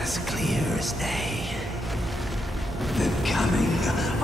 as clear as day. The coming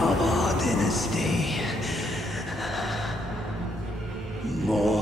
of our dynasty. More